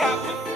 captain.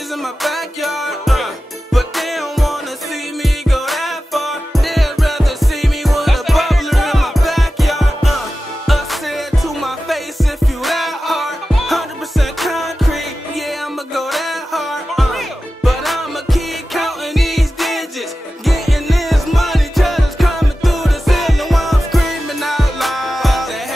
bitches in my backyard, uh, but they don't